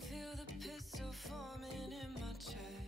feel the pistol forming in my chest.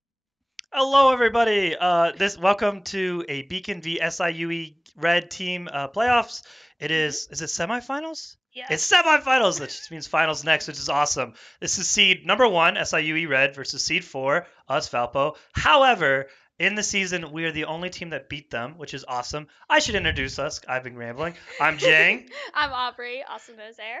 Hello, everybody. Uh, this welcome to a Beacon v SIUE Red Team uh, playoffs. It is is it semifinals? Yeah. It's semifinals. Just means finals next, which is awesome. This is seed number one, SIUE Red versus seed four, us Valpo. However, in the season, we are the only team that beat them, which is awesome. I should introduce us. I've been rambling. I'm Jang. I'm Aubrey, known as Air.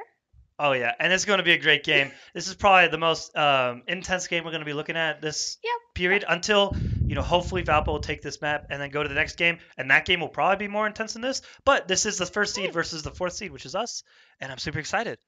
Oh yeah, and it's going to be a great game. This is probably the most um, intense game we're going to be looking at this Yep. period until you know hopefully Valpo will take this map and then go to the next game, and that game will probably be more intense than this. But this is the first seed versus the fourth seed, which is us, and I'm super excited.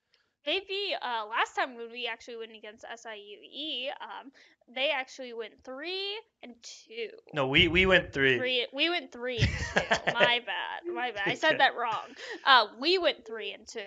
Maybe uh, last time when we actually went against SIUE, um, they actually went three and two. No, we we went three. Three. We went three and two. my bad. My bad. I said that wrong. Uh, we went three and two,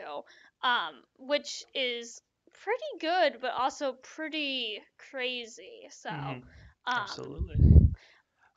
um, which is pretty good, but also pretty crazy. So, Mhm, um, Absolutely.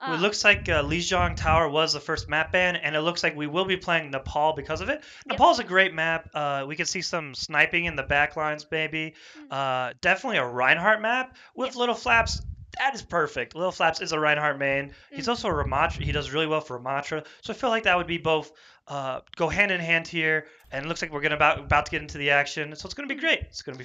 Well, um, it looks like uh, Lijiang Tower was the first map ban, and it looks like we will be playing Nepal because of it. Yep. Nepal's a great map. Uh, we can see some sniping in the back lines, maybe. Mm. Uh, definitely a Reinhardt map with Yep. Little Flaps. That is perfect. Little Flaps is a Reinhardt main. He's Mhm. also a Ramattra. He does really well for Ramattra. So I feel like that would be both uh, go hand in hand here, and it looks like we're gonna about about to get into the action. So it's gonna be Mhm. great. It's gonna be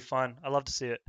fun. I love to see it.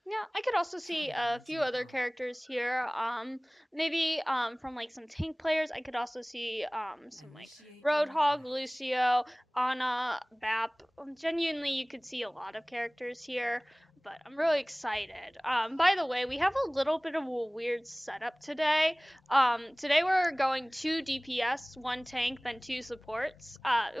Yeah, I could also see a few other characters here. Um, maybe um from like some tank players. I could also see um some like Roadhog, Lucio, Ana, Bap. Um, genuinely, you could see a lot of characters here. But I'm really excited. Um, by the way, we have a little bit of a weird setup today. Um, today we're going two DPS, one tank, then two supports. Uh, it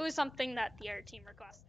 was something that the air team requested.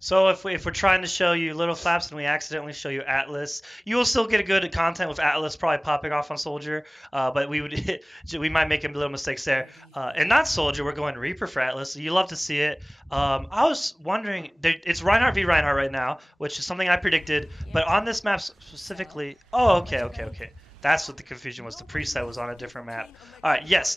So if, we, if we're trying to show you Little Flaps and we accidentally show you Atlas, you will still get a good content with Atlas probably popping off on Soldier, uh, but we would we might make a little mistakes there. Uh, and not Soldier, we're going Reaper for Atlas. You love to see it. Um, I was wondering, it's Reinhardt v Reinhardt right now, which is something I predicted. But on this map specifically, oh okay okay okay, that's what the confusion was. The preset was on a different map. All right, yes,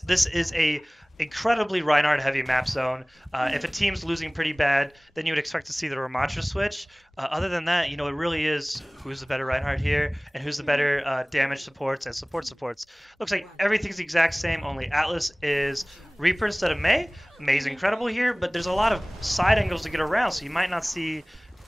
this is a incredibly Reinhardt heavy map zone. Uh, if a team's losing pretty bad, then you would expect to see the Ramattra switch. Uh, other than that, you know, it really is who's the better Reinhardt here and who's the better uh, damage supports and support supports. Looks like everything's the exact same, only Atlas is Reaper instead of Mei. Mei's incredible here, but there's a lot of side angles to get around, so you might not see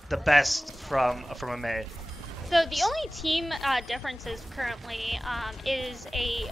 the best from from a Mei. So the only team uh, differences currently um, is a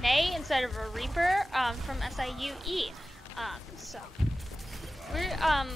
Mei instead of a Reaper um, from SIUE. Um, so we're um,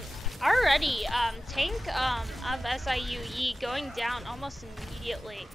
already um, tank um, of SIUE going down almost immediately.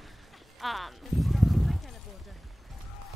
Um,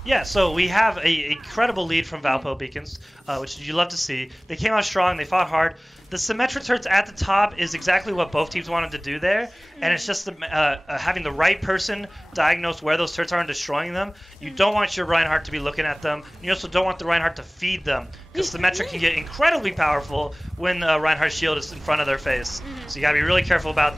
Yeah, so we have a incredible lead from Valpo Beacons, uh, which you love to see. They came out strong, they fought hard. The Symmetra turrets at the top is exactly what both teams wanted to do there, and it's just the, uh, uh, having the right person diagnose where those turrets are and destroying them. You don't want your Reinhardt to be looking at them. You also don't want the Reinhardt to feed them, because Symmetra can get incredibly powerful when uh, Reinhardt's shield is in front of their face. So you gotta be really careful about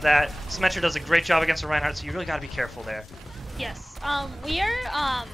that. Symmetra does a great job against the Reinhardt, so you really gotta be careful there. yes, um, we are um,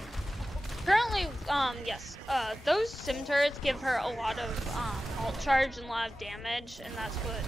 currently um, yes. Uh, those sim turrets give her a lot of um, alt charge and a lot of damage, and that's what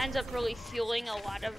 ends up really fueling a lot of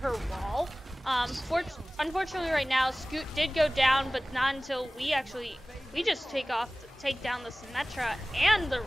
her wall. Um, fort- unfortunately, right now, Scoot did go down, but not until we actually we just take off, take down the Symmetra and the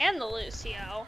and the Lucio.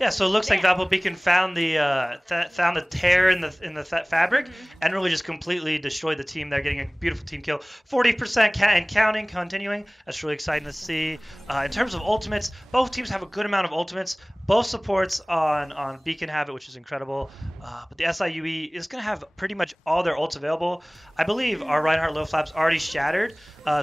Yeah, so it looks like Yeah. Valpo Beacon found the uh, th- found the tear in the in the th- fabric Mm-hmm. and really just completely destroyed the team. They're getting a beautiful team kill, 40% ca- and counting, continuing. That's really exciting to see. Uh, in terms of ultimates, both teams have a good amount of ultimates. Both supports on on Beacon have it, which is incredible. Uh, but the SIUE is going to have pretty much all their ults available. I believe our Reinhardt low flaps already shattered, uh,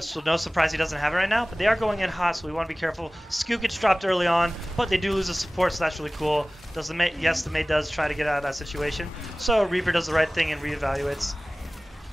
so no surprise he doesn't have it right now. But they are going in hot, so we want to be careful. Scoot gets dropped early on, but they do lose the support, so that's really cool. Does the Mei, yes, the Mei does try to get out of that situation. So Reaper does the right thing and reevaluates.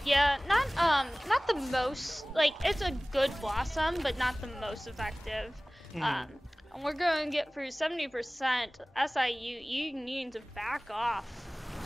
Yeah, not um, not the most like it's a good blossom, but not the most effective. Mhm. Um, and we're going to get through 70%. SIU, you need to back off.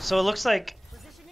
So it looks like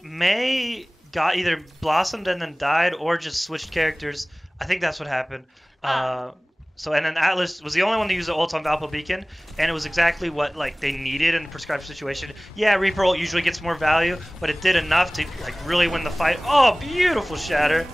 Mei got either blossomed and then died, or just switched characters. I think that's what happened. Uh, so and then Atlas was the only one to use the ult on Valpo Beacon, and it was exactly what like they needed in the prescribed situation. Yeah, Reaper ult usually gets more value, but it did enough to like really win the fight. Oh, beautiful shatter.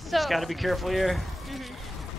So Just gotta be careful here.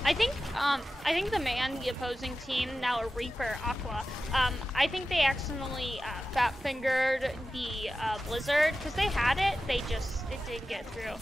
I think um, I think the man, the opposing team, now a Reaper Aqua. Um, I think they accidentally uh, fat fingered the uh, Blizzard because they had it. They just it didn't get through.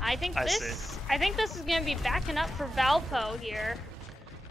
I think I this. see. I think this is gonna be backing up for Valpo here.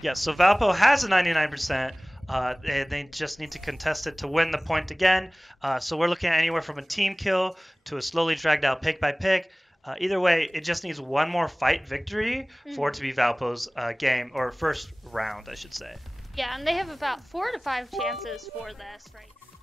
Yeah, so Valpo has a 99%. Uh, they, they just need to contest it to win the point again. Uh, so we're looking at anywhere from a team kill to a slowly dragged out pick by pick. Uh, either way, it just needs one more fight victory for it to be Valpo's uh, game, or first round, I should say. Yeah, and they have about four to five chances for this right now.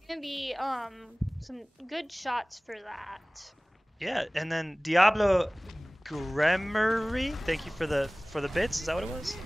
It's gonna be um some good shots for that. Yeah, and then Diablo Gremery, thank you for the for the bits. Is that what it was?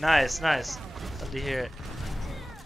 Nice, nice. Love to hear it.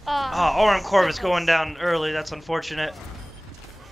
Um, Oh, Oren Corvus going down early. That's unfortunate.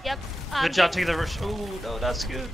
Yep. Um, Good job taking the rush. Ooh, no, that's good.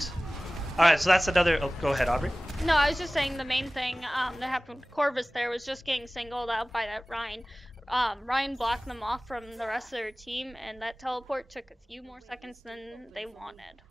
All right, so that's another. Oh, go ahead, Aubrey. No, I was just saying the main thing um, that happened with Corvus there was just getting singled out by that Rein. Um, Rein blocked them off from the rest of their team, and that teleport took a few more seconds than they wanted.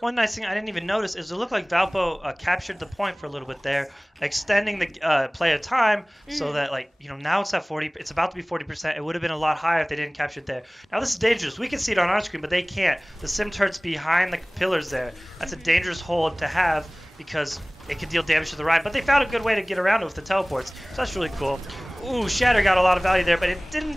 One nice thing I didn't even notice is it looked like Valpo uh, captured the point for a little bit there, extending the uh, play of time so Mhm. that like you know now it's at 40. It's about to be 40%. It would have been a lot higher if they didn't capture it there. Now this is dangerous. We can see it on our screen, but they can't. The sim turret's behind the pillars there. That's a dangerous hold to have because it could deal damage to the ride. But they found a good way to get around it with the teleports. So that's really cool. Ooh, Shatter got a lot of value there, but it didn't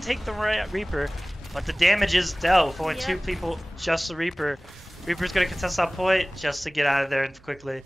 take the Reaper. But the damage is dealt with only two people, just the Reaper. Reaper's gonna contest that point just to get out of there quickly.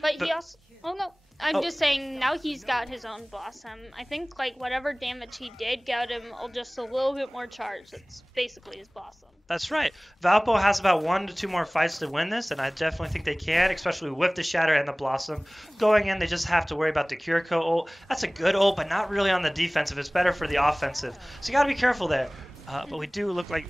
But But- he also. Oh no. I'm Oh. just saying now he's got his own blossom. I think like whatever damage he did got him just a little bit more charge. That's basically his blossom. That's right. Valpo has about one to two more fights to win this, and I definitely think they can, especially with the Shatter and the Blossom. Going in, they just have to worry about the Kiriko ult. That's a good ult, but not really on the defensive. It's better for the offensive. So you got to be careful there. Uh, but we do look like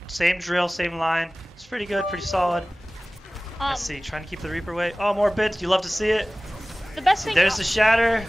same drill, same line. It's pretty good, pretty solid. Um, Let's see, trying to keep the Reaper away. Oh, more bits. You love to see it. the best thing. There's the Shatter.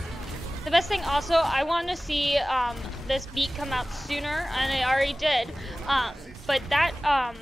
The best thing also, I want to see um, this beat come out sooner, and it already did. Um, but that, um,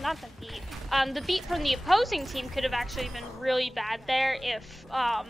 not the beat, um, the beat from the opposing team could have actually been really bad there if um,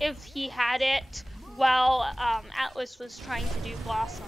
if he had it while um, Atlas was trying to do Blossom.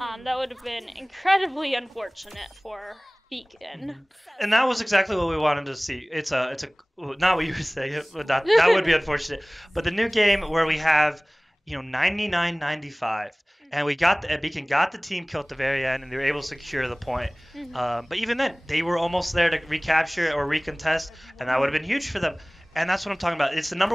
Um, that would have been incredibly unfortunate for Beacon. And that was exactly what we wanted to see. It's a, it's a, not what you were saying, but that, that would be unfortunate. But the new game where we have, you know, 99-95, and we got the Beacon got the team kill at the very end, and they were able to secure the point. Mhm. Um, but even then, they were almost there to recapture or recontest, and that would have been huge for them. And that's what I'm talking about. It's the number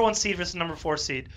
one seed versus the number four seed.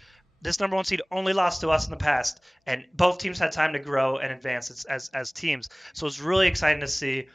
This number one seed only lost to us in the past, and both teams had time to grow and advance as as, as teams. So it's really exciting to see.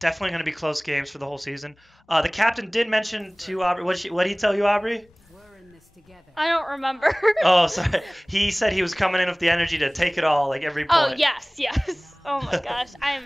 Definitely going to be close games for the whole season. Uh, the captain did mention to Aubrey. What what did he tell you, Aubrey? We're in this together. I don't remember. Oh, sorry. He said he was coming in with the energy to take it all, like every point. oh yes, yes. Oh my gosh, I'm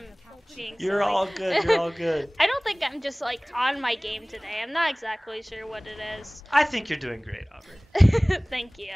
being You're silly. all good. You're all good. I don't think I'm just like on my game today. I'm not exactly sure what it is. I think you're doing great, Aubrey. Thank you.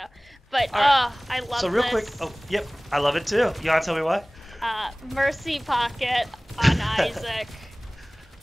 But right. uh, I love so real this. quick. Oh, yep. I love it too. You want to tell me why? Uh, Mercy Pocket on Isaac.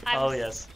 I'm Oh yes.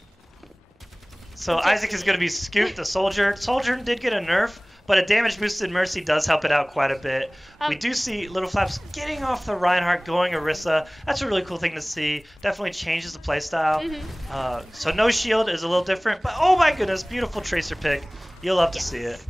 So Isaac is going to be Scoot the soldier. Soldier did get a nerf, but a damage boosted Mercy does help it out quite a bit. we Um, do see Little Flaps getting off the Reinhardt, going Orisa. That's a really cool thing to see. Definitely changes the playstyle. Mhm. Uh, so no shield is a little different, but oh my goodness, beautiful tracer pick. You'll love to see it.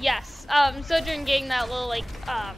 Yes. Um, Sojourn getting that little like um,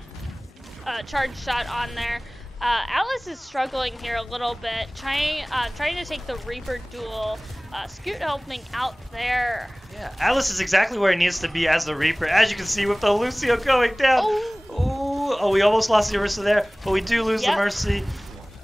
uh, charge shot on there. Uh, Atlas is struggling here a little bit, trying uh, trying to take the Reaper duel. Uh, Scoot helping out there. Yeah, Atlas is exactly where he needs to be as the Reaper. As you can see with the Lucio going down. Oh. Ooh, oh, we almost lost the Orisa there, but we do lose Yep. the Mercy.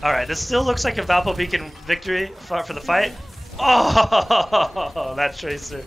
All right, this still looks like a Valpo Beacon victory for, for the fight. Oh, that Tracer.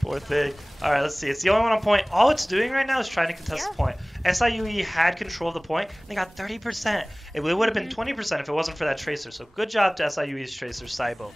Poor thing. All right, let's see. It's the only one on point. All it's doing right now is trying to contest Yeah. the point. SIUE had control of the point. They got 30%. It would have been Mhm. 20% if it wasn't for that Tracer. So good job to SIUE's Tracer, Saibo.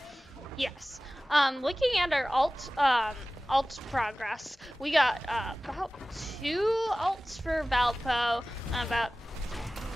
Yes. Um, looking at our alt um, alt progress, we got uh, about two alts for Valpo, and about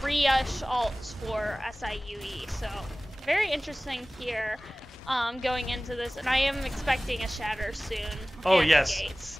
three-ish alts for SIUE. So very interesting here. Um, going into this, and I am expecting a shatter soon. Oh, yes.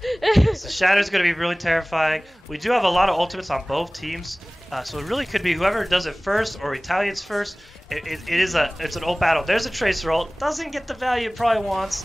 So Shatter's going to be really terrifying. We do have a lot of ultimates on both teams, uh, so it really could be whoever does it first or retaliates first. It, it, it is a it's an ult battle. There's a Tracer ult. Doesn't get the value it probably wants.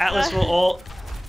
Atlas will ult,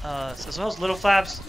uh, as well as Little Flaps.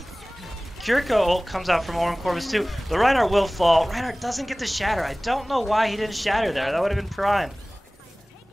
Kiriko ult comes out from Orin Corvus too. The Reinhardt will fall. Reinhardt doesn't get the shatter. I don't know why he didn't shatter there. That would have been prime.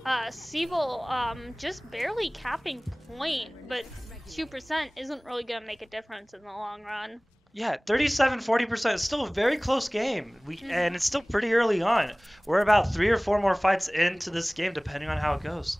Uh, Siebel um, just barely capping point, but 2% isn't really going to make a difference in the long run. Yeah, 37 40% is still a very close game. We Mhm. and it's still pretty early on. We're about 3 or 4 more fights into this game depending on how it goes.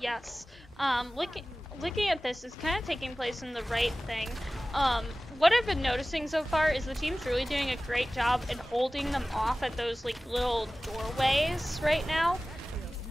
Yes. Um, looking looking at this is kind of taking place in the right thing. Um, what I've been noticing so far is the team's really doing a great job in holding them off at those like little doorways right now.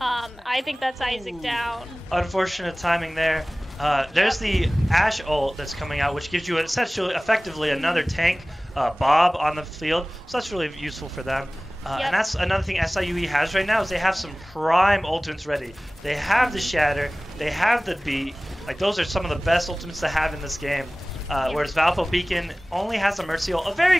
Um, I think that's Isaac Ooh. down. Unfortunate timing there. Uh, there's the Ash ult that's coming out, which gives you essentially, effectively, another tank, uh, Bob, on the field. So that's really useful for them. Uh, Yep. And that's another thing SIUE has right now is they have some prime ultimates ready. They have the Shatter, they have the Beat. Like those are some of the best ultimates to have in this game. Uh, Yep. Whereas Valpo Beacon only has a Mercy ult, a very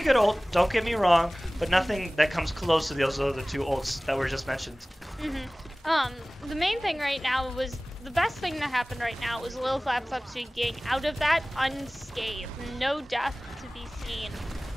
good ult. Don't get me wrong, but nothing that comes close to those other two ults that were just mentioned. Hmm Um, the main thing right now was the best thing that happened right now was Lil Flap Flapsy getting out of that unscathed, no death to be seen,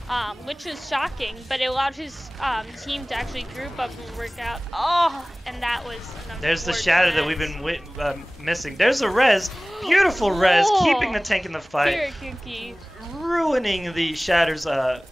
um, which was shocking. But it allowed his um, team to actually group up and work out. Oh, and that was. an There's the shatter that we've been wi- um, missing. There's a res, beautiful res, keeping the tank in the fight, Very kooky. ruining the shatter's uh,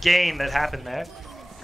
game that happened there.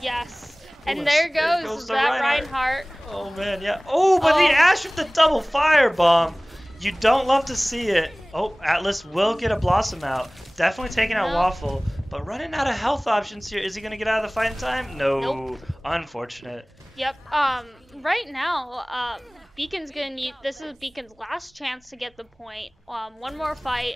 Yes. And and there s- there goes, goes that Reinhardt. Reinhardt. Oh man, yeah. Oh, but Oh. the Ash with the double fire bomb. You don't love to see it. Oh, Atlas will get a Blossom out. Definitely taking out No. Waffle, but running out of health options here. Is he gonna get out of the fight in time? No. Nope. Unfortunate. Yep. Um. Right now, um, Beacon's gonna need. This is Beacon's last chance to get the point. Um. One more fight,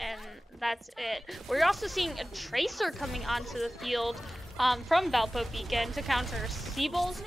and that's it. We're also seeing a Tracer coming onto the field. Um, from Valpo Beacon to counter Siebel's.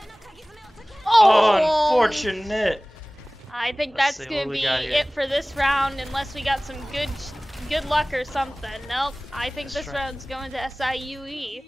Oh, unfortunate. I think Let's that's gonna be it for this round, unless we got some good, good luck or something. Nope. I think That's this right. round's going to SIUE.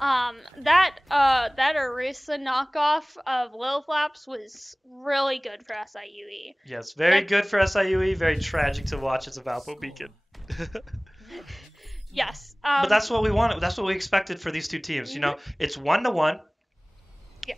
Um, that uh, that Orisa knockoff of Lil Flaps was really good for. SIUE. Yes, very That- good for SIUE. Very tragic to watch as a Valpo Beacon. Yes. Um, but that's what we wanted. That's what we expected for these two teams. You know, it's one to one.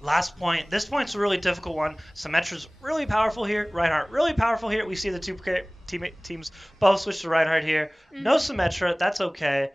Last point. This point's a really difficult one. Symmetra's really powerful here. Reinhardt really powerful here. We see the two teammate teams both switch to Reinhardt here. No Symmetra. That's okay.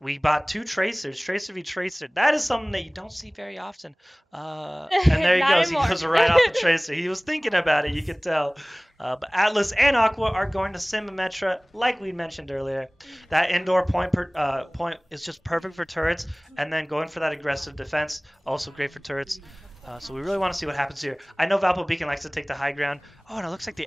We bought two Tracers. Tracer v Tracer. That is something that you don't see very often. Uh, and there he goes. He goes right off the Tracer. He was thinking about it. You could tell. Uh, but Atlas and Aqua are going to Symmetra, like we mentioned earlier. That indoor point per, uh, point is just perfect for turrets, and then going for that aggressive defense, also great for turrets. Uh, so we really want to see what happens here. I know Valpo Beacon likes to take the high ground. Oh, and it looks like they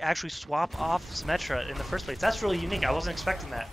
actually swap off Symmetra in the first place. That's really unique. I wasn't expecting that.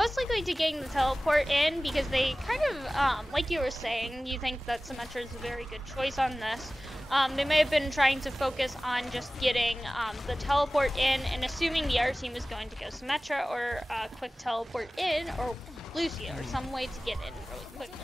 Most likely to getting the teleport in because they kind of, um, like you were saying, you think that Symmetra is a very good choice on this. Um, they may have been trying to focus on just getting um, the teleport in and assuming the other team is going to go Symmetra or uh, quick teleport in or Lucia or some way to get in really quickly.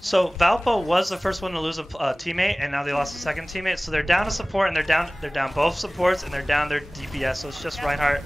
So Valpo was the first one to lose a uh, teammate, and now they lost a second teammate. So they're down a support, and they're down they're down both supports, and they're down their DPS. So it's just Yep. Reinhardt.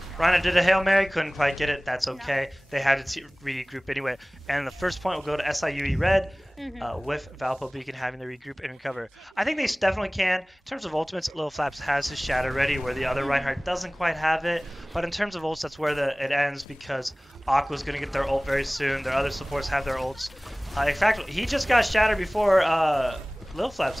Reinhardt did a hail mary, couldn't quite get it. That's okay. They had to regroup anyway. And the first point will go to SIUE Red, Mhm. uh, with Valpo Beacon having to regroup and recover. I think they definitely can. In terms of ultimates, Lil Flaps has his shatter ready, where the other Reinhardt doesn't quite have it. But in terms of ults, that's where the it ends because Aqua's gonna get their ult very soon. Their other supports have their ults. Uh, in fact, he just got shattered before uh, Lil Flaps,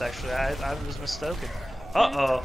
actually. I, I was mistaken. Uh-oh.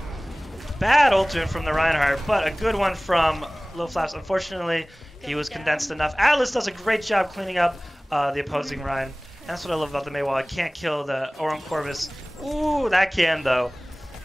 Bad ultimate from the Reinhardt, but a good one from Lil Flaps. Unfortunately, he was condensed enough. Atlas does a great job cleaning up uh, the opposing Rein. And that's what I love about the Maywall. I can't kill the Orum Corvus. Ooh, that can, though.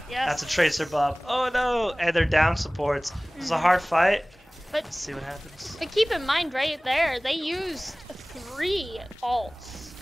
Yes. That's a Tracer buff. Oh, no. And they're down supports. It's a hard fight. But Let's see what happens. But keep in mind, right there, they used three alts.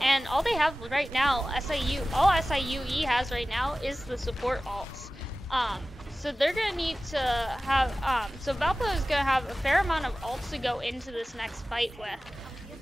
And all they have right now, SIU, all SIUE has right now is the support alts. Um, so they're gonna need to have. Um, so Valpo is gonna have a fair amount of ults to go into this next fight with.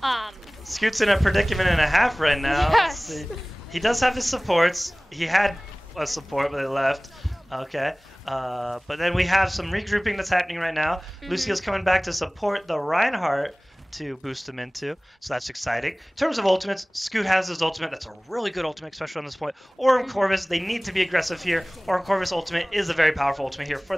Um, Scoot's in a predicament and a half right now. Yes. He does have his supports. He had a support, but they left. Okay. Uh, but then we have some regrouping that's happening right now. Mhm. Lucio's coming back to support the Reinhardt to boost him into, so that's exciting. In terms of ultimates, Scoot has his ultimate. That's a really good ultimate, especially on this point. Orem Corvus, they need to be aggressive here. Orem Corvus ultimate is a very powerful ultimate here for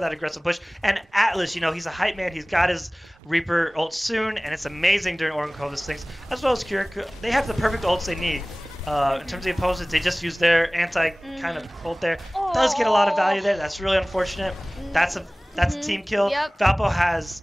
that aggressive push. And Atlas, you know, he's a hype man. He's got his Reaper ult soon, and it's amazing during Orem Corvus things, as well as Kiriko. They have the perfect ults they need. Uh, in terms of the opponents, they just use their anti kind of ult there. Does get a lot of value there. That's really unfortunate. That's a that's a Mhm. team kill. Yep. Valpo has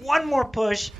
one more push.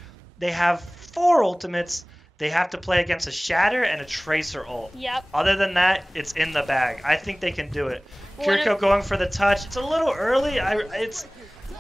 They have four ultimates. They have to play against a Shatter and a Tracer ult. Yep. Other than that, it's in the bag. I think they can do it. One Kiriko going for the touch. It's a little early. I it's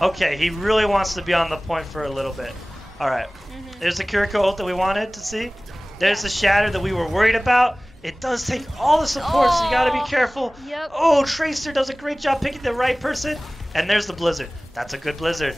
okay. He really wants to be on the point for a little bit. All right. Mhm. There's the Kiriko ult that we wanted to see. There's the Shatter that we were worried about. It does take all the support, so you gotta be Oh. careful. Yep. Oh, Tracer does a great job picking the right person. And there's the Blizzard. That's a good Blizzard.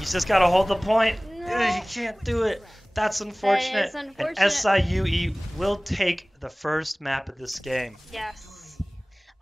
He's just gotta hold the point. No. Ugh, he can't do it. That's unfortunate. is And. SIUE will take the first map of this game. Yes.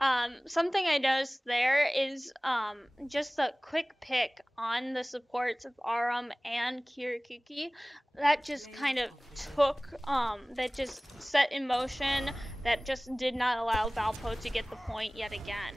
Um, something I noticed there is um, just a quick pick on the supports of Aram and Kirikuki. That just kind of took, um, that just set in motion, that just did not allow Valpo to get the point yet again.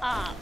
Um,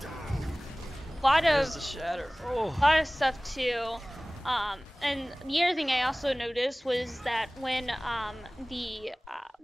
a lot of Shatter. Oh. a lot of stuff too. Um, and the other thing I also noticed was that when um, the uh,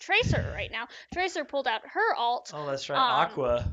Tracer right now, Tracer pulled out her alt. Oh, that's right. Um, Aqua.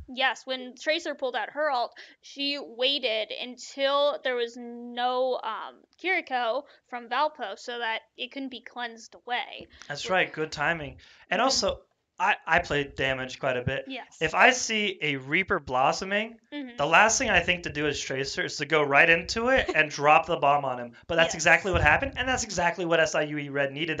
Yes, when Tracer pulled out her alt, she waited until there was no um, Kiriko from Valpo so that it couldn't be cleansed away. That's right. Good timing. And Mhm. also, I, I play damage quite a bit. Yes. If I see a Reaper blossoming, Mhm. the last thing I think to do as Tracer is to go right into it and drop the bomb on him. But that's Yes. exactly what happened, and that's exactly what SIUE Red needed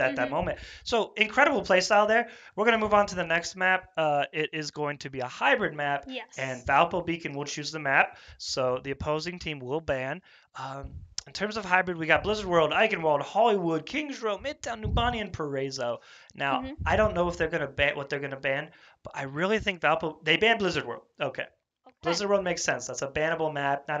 at that Mhm. moment. So incredible playstyle there. We're gonna move on to the next map. Uh, it is going to be a hybrid map, Yes. and Valpo Beacon will choose the map. So the opposing team will ban. Um, in terms of hybrid, we got Blizzard World, Eichenwald, Hollywood, Kings Row, Midtown, Numbani, and Paraiso. Now, Mhm. I don't know if they're gonna ban what they're gonna ban, but I really think Valpo they banned Blizzard World. Okay. Okay. Blizzard World makes sense. That's a bannable map. Not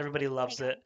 everybody loves it.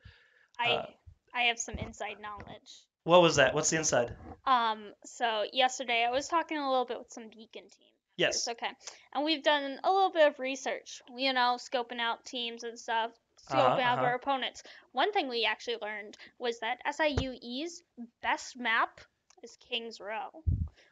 I uh, I have some inside knowledge. What was that? What's the inside? Um, so yesterday I was talking a little bit with some Beacon team. Yes. Okay. And we've done a little bit of research, you know, scoping out teams and stuff, scoping Uh-huh, uh-huh. our opponents. One thing we actually learned was that SIUE's best map is King's Row.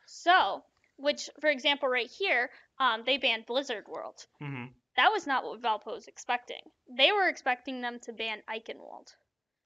So, which, for example, right here, um, they banned Blizzard World. hmm That was not what Valpo was expecting. They were expecting them to ban Eichenwald.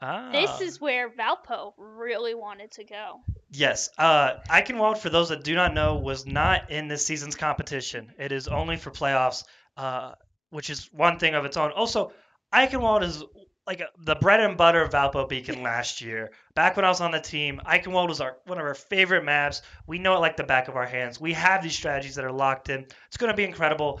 Ah. This is where Valpo really wanted to go. Yes. Uh, Eichenwald, for those that do not know, was not in this season's competition. It is only for playoffs, uh, which is one thing of its own. Also, Eichenwald is like a, the bread and butter of Valpo Beacon last year. Back when I was on the team, Eichenwald was our one of our favorite maps. We know it like the back of our hands. We have these strategies that are locked in. It's going to be incredible.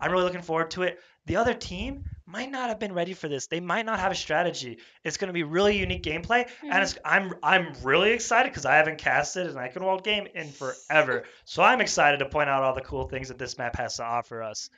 I'm really looking forward to it. The other team might not have been ready for this. They might not have a strategy. It's going to be really unique gameplay, and mm-hmm. it's, I'm I'm really excited because I haven't casted an Eichenwald game in forever. So I'm excited to point out all the cool things that this map has to offer us.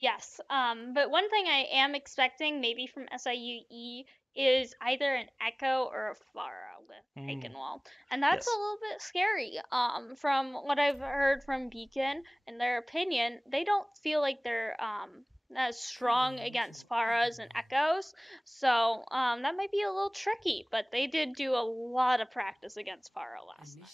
Yes, um, but one thing I am expecting maybe from SIUE is either an Echo or a Pharah with Mm. Eichenwald, and that's Yes. a little bit scary. Um, from what I've heard from Beacon, in their opinion, they don't feel like they're um as strong against Pharahs and Echoes, so um that might be a little tricky. But they did do a lot of practice against Pharah last night.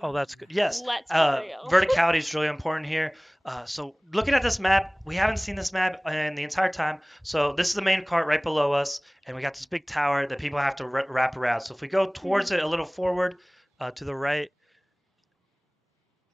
Oh, that's good. Yes. Let's Uh, verticality is really important here. Uh, so looking at this map, we haven't seen this map in the entire time. So this is the main cart right below us, and we got this big tower that people have to wra- wrap around. So if we go towards it a little forward, uh, to the right,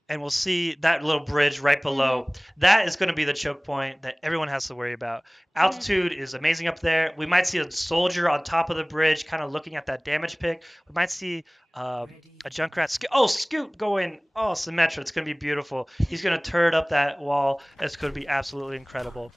and we'll see that little bridge right below. That is going to be the choke point that everyone has to worry about. Altitude is amazing up there. We might see a soldier on top of the bridge, kind of looking at that damage pick. We might see um, a Junkrat. Sco- oh, Scoot going. Oh, Symmetra. It's going to be beautiful. He's going to turret up that wall. It's going to be absolutely incredible.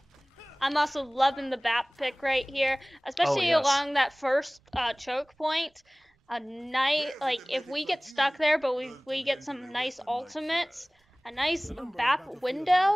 I'm also loving the bat pick right here, especially yes. along that first uh, choke point. A nice, like if we get stuck there, but we we get some nice ultimates, a nice BAP window,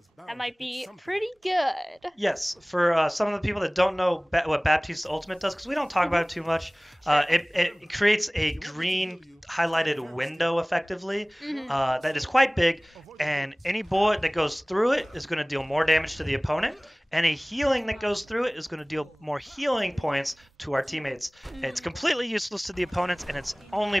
that might be pretty good. Yes, for uh, some of the people that don't know ba- what Baptiste's ultimate does, because we don't talk about it too much, uh, it, it creates a green highlighted window effectively Mhm. uh, that is quite big, and any bullet that goes through it is going to deal more damage to the opponent, and a healing that goes through it is going to deal more healing points to our teammates. It's completely useless to the opponents, and it's only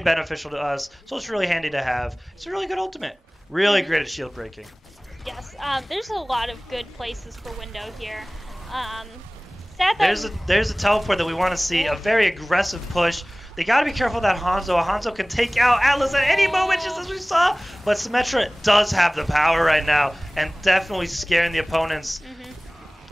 beneficial to us, so it's really handy to have. It's a really good ultimate. Really great at shield breaking. Yes, um, there's a lot of good places for window here. Um, There's a there's a teleport that we want to see. A very aggressive push. They got to be careful that Hanzo. Hanzo can take out Atlas at any moment, just as we saw. But Symmetra does have the power right now, and definitely scaring the opponents. Mhm.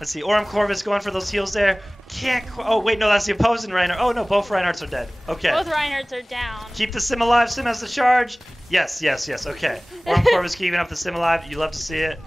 Let's see. Orem Corvus going for those heals there. Can't. qu- Oh wait, no, that's the opposing Reinhardt. Oh no, both Reinhardts are dead. Okay. both Reinhardts are down. Keep the sim alive. Sim has the charge. Yes, yes, yes. Okay. Orem Corvus keeping up the sim alive. You love to see it.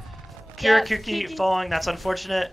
Kirakuki falling. That's unfortunate.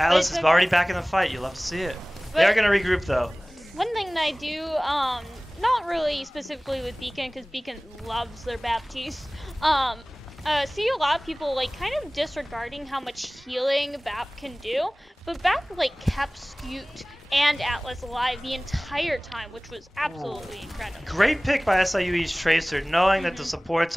Alice is already back in the fight. You love to see it. They are going to regroup though. One thing that I do, um, not really specifically with Beacon, because Beacon loves their Baptiste, um, uh, see a lot of people like kind of disregarding how much healing BAP can do, but BAP like kept Scoot and Atlas alive the entire time, which was absolutely incredible. Great pick by SIUE's Tracer, knowing that the supports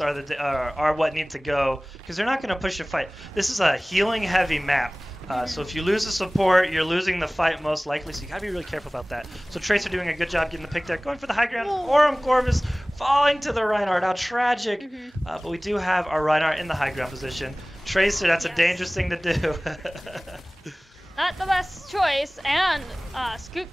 are the are, are what need to go because they're not going to push a fight. This is a healing heavy map. Uh, so if you lose the support, you're losing the fight most likely. So you gotta be really careful about that. So Tracer doing a good job getting the pick there, going for the high ground. Orem Corvus falling to the Reinhardt. How tragic! Mhm. Uh, but we do have our Reinhardt in the high ground position. Tracer, that's a dangerous thing to do. Not the best choice, and uh, Scoot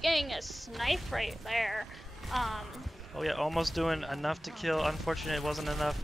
getting a snipe right there. Um, Oh yeah, almost doing enough to kill. Unfortunately, it wasn't enough.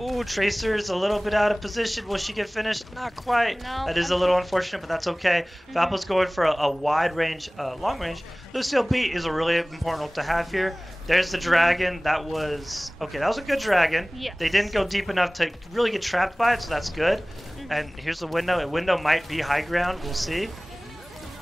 Ooh, Tracer's a little bit out of position. Will she get finished? Not quite. No, that is a little unfortunate, but that's okay. Mm-hmm. Valpo's going for a, a wide range, uh, long range. Lucille B is a really important ult to have here. There's the mm-hmm. dragon. That was okay. That was a good dragon. Yes. They didn't go deep enough to really get trapped by it, so that's good. Mm-hmm. And here's the window. A window might be high ground. We'll see.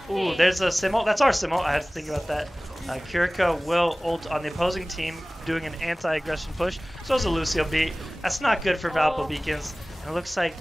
Ooh, there's a Simo. That's our Simo. I had to think about that. Uh, Kiriko will ult on the opposing team, doing an anti-aggression push. So is a Lucio beat. That's not good for Valpo Oh. Beacons. And it looks like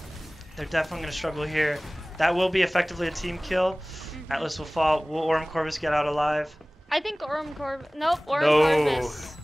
they're definitely going to struggle here. That will be effectively a team kill. Mm-hmm. Atlas will fall. Will Orm Corvus get out alive? I think Orm Corv. Nope, Orm No. Corvus.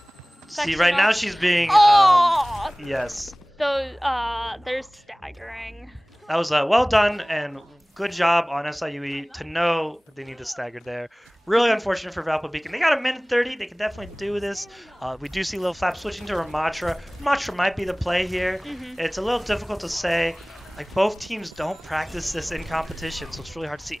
See, right now she's being. Um, Oh, yes. those uh, they're staggering. That was uh, well done and good job on SIUE to know that they need to stagger there. Really unfortunate for Valpo Beacon. They got a minute 30. They can definitely do this. Uh, we do see Lil Flap switching to Ramattra. Ramattra might be the play here. Mhm. It's a little difficult to say. Like both teams don't practice this in competition, so it's really hard to see.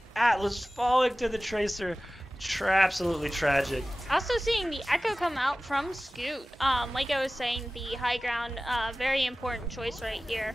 Atlas falling to the Tracer. Tra- absolutely tragic. Also seeing the echo come out from Scoot. Um, like I was saying, the high ground, uh, very important choice right here.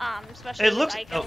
Um, especially It looks- oh.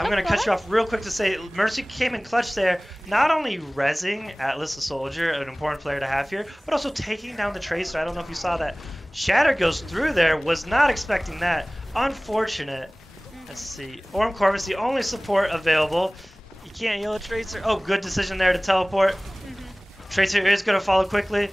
I'm Oh, gonna cut you off real quick to say Mercy came in clutch there, not only rezzing Atlas the Soldier, an important player to have here, but also taking down the Tracer. I don't know if you saw that. Shatter goes through there, was not expecting that. Unfortunate. Let's see. Orm Corvus, the only support available. You can't heal a Tracer. Oh, good decision there to teleport. Mhm. Tracer is gonna follow quickly.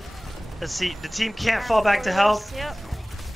Let's see. The team can't fall back to health. Yep.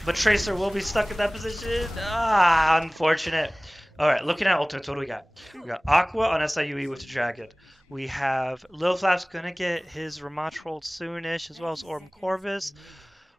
But Tracer will be stuck in that position. Ah, unfortunate. All right, looking at ultimates, what do we got? We got Aqua on SIUE with the Dragon. We have Lil Flap's gonna get his Ramattra ult soonish, as well as Orm Corvus.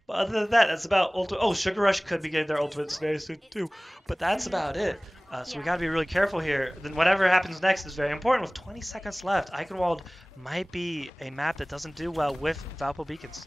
But other than that, that's about ultimate. Oh, Sugar Rush could be getting their ultimate very soon too. But that's about it. Uh, so we gotta be really careful here. Then whatever happens next is very important. With 20 seconds left, Eichenwald might be a map that doesn't do well with Valpo Beacons.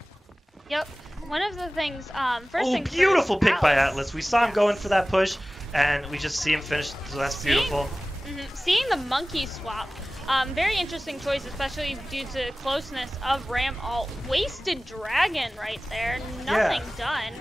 Yep. One of the things, um, first Oh, things beautiful first, pick by Atlas. We saw him going for that push, and we just see him finish. So that's See? beautiful. hmm Seeing the monkey swap, um, very interesting choice, especially due to closeness of Ram alt. Wasted dragon right there, nothing done.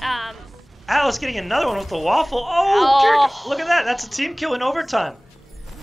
Um, Atlas getting another one with the waffle. Oh, Oh. Look at that. That's a team kill in overtime.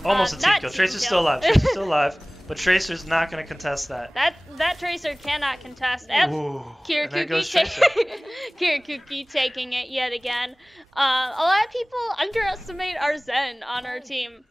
Almost Uh, a team kill. team Tracer's kill. still alive. Tracer's still alive. But Tracer's not going to contest that. That that tracer cannot contest. F- Ooh. And there Kirakuki, goes ta- Tracer. Kirakuki taking it yet again. Uh, a lot of people underestimate our Zen on our team.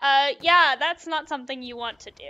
Uh, yeah, that's not something you want to do.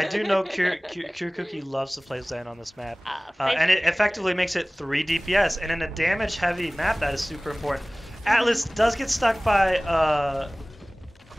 I do know Kir- Kir- Kirakuki loves to play Zen on this map. Uh, Uh, and it effectively makes it 3 DPS. And in a damage heavy map, that is super important. Atlas does get stuck by. Uh,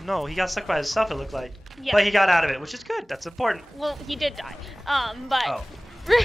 no, he got stuck by himself, it looked like. Yeah. But he got out of it, which is good. That's important. well, he did die. Um, but Oh.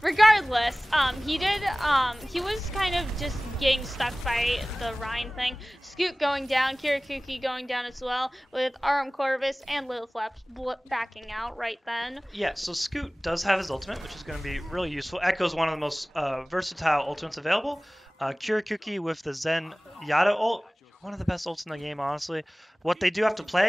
regardless, um, he did. Um, he was kind of just getting stuck by the Rein thing. Scoot going down, Kirakuki going down as well, with Aram Corvus and Little Flaps backing out right then. Yeah, so Scoot does have his ultimate, which is going to be really useful. Echo's one of the most uh, versatile ultimates available. Uh, Kirakuki with the Zen Yada ult, one of the best ults in the game, honestly. What they do have to play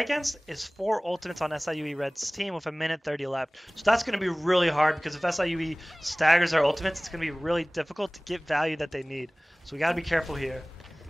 against is four ultimates on SIUE Red's team with a minute 30 left. So that's going to be really hard because if SIUE staggers their ultimates, it's going to be really difficult to get value that they need. So we got to be careful here.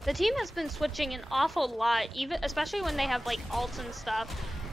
The team has been switching an awful lot, even especially when they have like ults and stuff.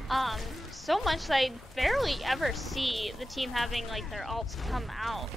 Um, so much that I barely ever see the team having like their alts come out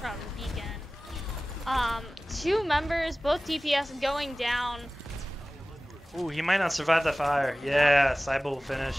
from Beacon. Um, two members, both DPS going down. Ooh, he might not survive the fire. Yeah, Cybo will finish.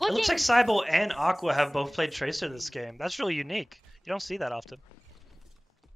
It looks like Cybo and Aqua have both played Tracer this game. That's really unique. You don't see that often.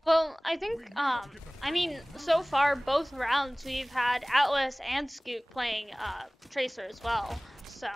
well, I think, um, I mean, so far both rounds we've had Atlas and Scoot playing uh, Tracer as well. So,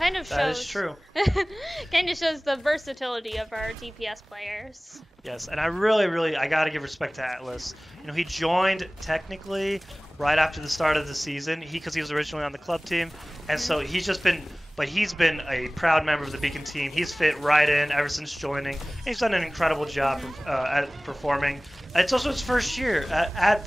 kind of shows. That is true. kind of shows the versatility of our DPS players. Yes, and I really, really, I gotta give respect to Atlas. You know, he joined technically right after the start of the season. He, because he was originally on the club team, and so he's just been, but he's been a proud member of the Beacon team. He's fit right in ever since joining. And he's done an incredible job uh, at performing. It's also his first year at, at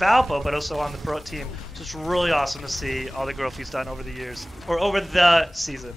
Valpo, but also on the pro team. So it's really awesome to see all the growth he's done over the years, or over the season.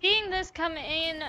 Seeing this come in,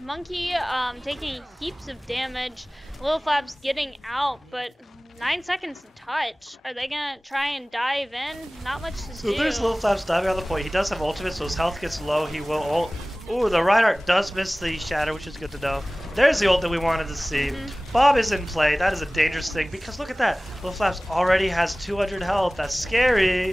Monkey um, taking heaps of damage, Little Flaps getting out, but nine seconds to touch. Are they gonna try and dive in? Not much to So do. there's Little Flaps diving on the point. He does have ultimate, so his health gets low. He will ult. Ooh, the Reinhardt does miss the shatter, which is good to know. There's the ult that we wanted to see. Mm-hmm. Bob is in play. That is a dangerous thing because look at that. Little Flaps already has 200 health. That's scary.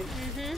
hmm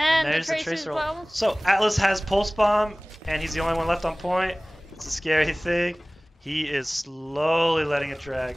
And And, there's the Tracer's tracer ult. So Atlas has pulse bomb, and he's the only one left on point. It's a scary thing. He is slowly letting it drag.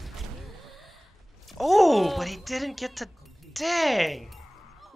Oh, Oh. but he oh. didn't get to. Dang.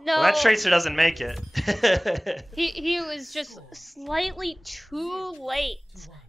No, Well, that tracer doesn't make it. he he was just slightly too late.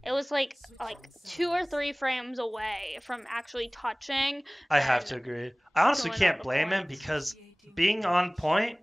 It was like like two or three frames away from actually touching. I have to agree. I honestly can't blame him because being on point,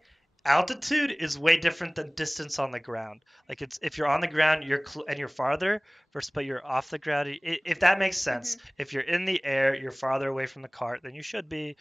altitude is way different than distance on the ground. Like it's if you're on the ground, you're cl- and you're farther versus but you're off the ground. If that makes sense. Mm-hmm. If you're in the air, you're farther away from the cart than you should be.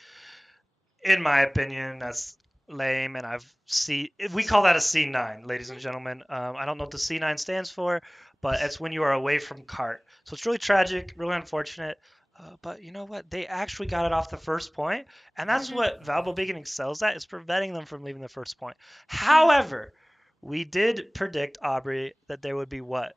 In my opinion, that's lame, and I've see we call that a C9, ladies and gentlemen. Um, I don't know what the C9 stands for, but it's when you are away from cart. So it's really tragic, really unfortunate. Uh, but you know what? They actually got it off the first point, and that's Mhm. what Valpo Beacon excels at is preventing them from leaving the first point. However, we did predict Aubrey that there would be what,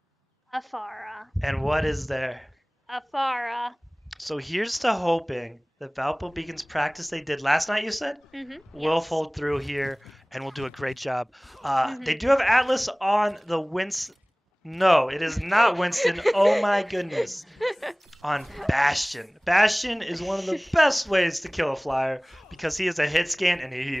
a Pharah, and what is there? a Pharah. So here's to hoping that Valpo Beacon's practice they did last night. You said Mm-hmm. will fold through here, and we'll do a great job. Uh, Mhm. They do have Atlas on the Winston. No, it is not Winston. oh my goodness. on Bastion. Bastion is one of the best ways to kill a flyer because he is a hit scan and he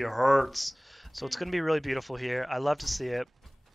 hurts. So it's going to be really beautiful here. I love to see it.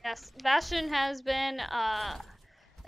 Yes, Bastion has been uh,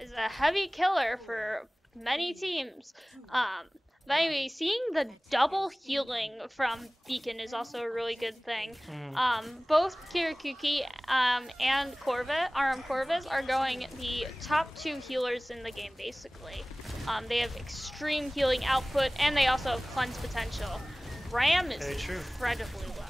is a heavy killer for many teams. Um, but anyway, seeing the double healing from Beacon is also a really good thing. Mm. Um, both Kirakuki um, and Corvette, Aram Corvus, are going the top two healers in the game, basically. Um, they have extreme healing output, and they also have cleanse potential. Ram is incredibly low.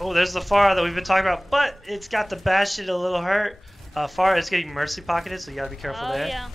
Oh, there's the Pharah that we've been talking about, but it's got the Bastion a little hurt. Uh, Pharah is getting Mercy pocketed, so you got to be careful oh, there. yeah.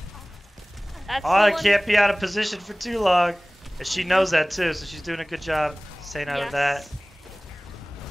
That's Oh, I can't be out of position for too long. And she knows that too, so she's doing a good job staying out of that.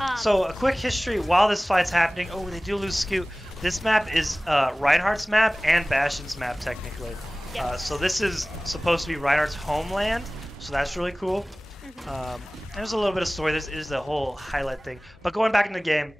Um, So a quick history while this fight's happening. Oh, they do lose Scoot. This map is uh, Reinhardt's map and Bastion's map technically. Uh, so this is supposed to be Reinhardt's homeland, so that's really cool. Mm-hmm. Um, there's a little bit of story. This is the whole highlight thing. But going back in the game,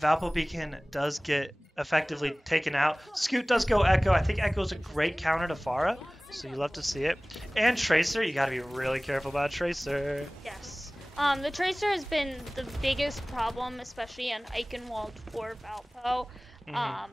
Valpo Beacon does get effectively taken out. Scoot does go Echo. I think Echo is a great counter to Pharah, so you love to see it. And Tracer, you got to be really careful about Tracer. Yes. Um, the Tracer has been the biggest problem, especially in Eichenwald for Valpo. Mhm. Um,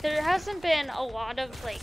there hasn't been a lot of like,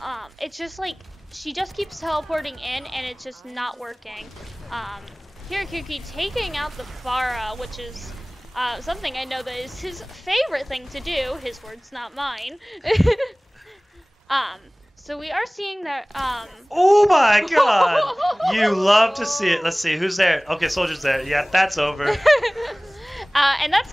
um, it's just like she just keeps teleporting in and it's just not working. Um, Kirakuki taking out the Pharah, which is uh, something I know that is his favorite thing to do. His words, not mine. um, so we are seeing that. Um, Oh my god! You love to see it. Let's see, who's there? Okay, Soldier's there. Yeah, that's over. uh, and that's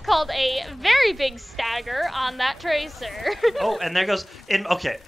called a very big stagger on that tracer. Oh, and there goes in. Okay,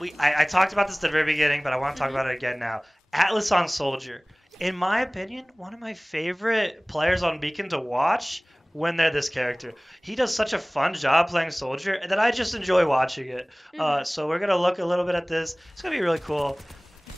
we I, I talked about this at the very beginning, but I want to talk Mhm. about it again now. Atlas on Soldier, in my opinion, one of my favorite players on Beacon to watch when they're this character. He does such a fun job playing Soldier that I just enjoy watching it. Uh, so we're gonna look a little bit at this. It's gonna be really cool.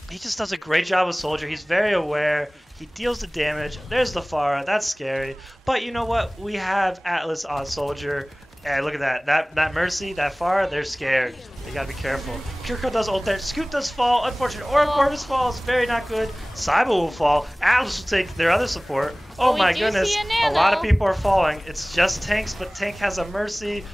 He just does a great job with Soldier. He's very aware. He deals the damage. There's the Pharah. That's scary. But you know what? We have Atlas on Soldier. And look at that. That that Mercy, that far, they're scared. They gotta be careful. Kirko does ult there. Scoot does fall. Unfortunate. Or Oh. Falls. Very not good. Saiba will fall. Atlas will take their other support. Oh Oh, we my goodness. a A lot of people are falling. It's just tanks, but Tank has a Mercy.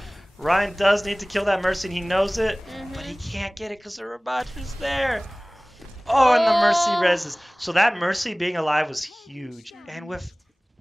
Ryan does need to kill that Mercy, and he knows it, but he can't get it because the Rabachi's there. Oh, and the Mercy Oh. reses. So that Mercy being alive was huge. And with,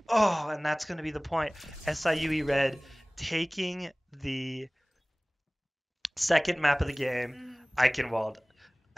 oh, and that's going to be the point. SIUE Red taking the second map of the game, Eichenwald.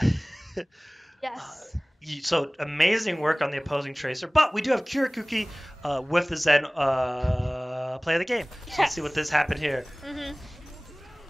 yes. You- so amazing work on the opposing tracer, but we do have Kirakuki uh, with the Zen uh, play of the game. So let's see what this happened here. hmm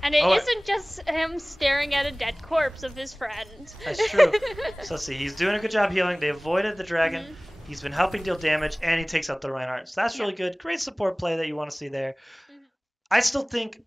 And it Oh, not just him staring at a dead corpse of his friend. That's true. So let's see, he's doing a good job healing. They avoided the dragon. Mhm. He's been helping deal damage, and he takes out the Reinhardt. So that's Yeah. really good. Great support play that you want to see there. I still think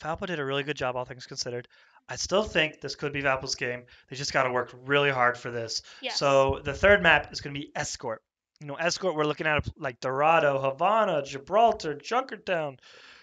Valpo did a really good job, all things considered. I still think this could be Valpo's game. They just got to work really hard for this. Yes. So the third map is going to be Escort. You know, Escort, we're looking at like Dorado, Havana, Gibraltar, Junkertown,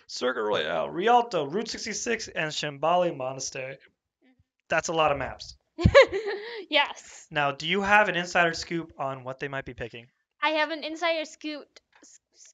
Circuit Royale, Rialto, Route 66, and Shambali Monastery. Mm-hmm. That's a lot of maps. yes. Now, do you have an insider scoop on what they might be picking? I have an insider scoot.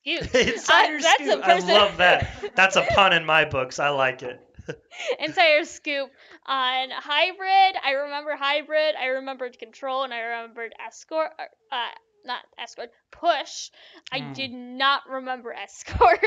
Insider Uh, that's a scoop. I love that. That's a pun in my books. I like it. Insider scoop on hybrid. I remember hybrid. I remembered control, and I remembered escort. Uh, not escort. Push. I Mm. did not remember escort.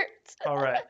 All right.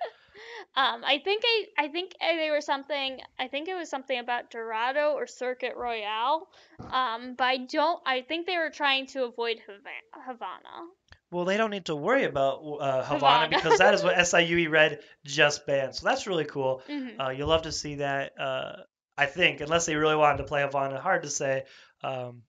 Um, I think I, I think they were something. I think it was something about Dorado or Circuit Royale. Um, but I don't. I think they were trying to avoid Havana. Well, they don't need to worry about uh, Havana because that is what SIUE Red just banned. So that's really cool. Mhm. Uh, you'll love to see that. Uh, I think, unless they really wanted to play Havana, hard to say. Um,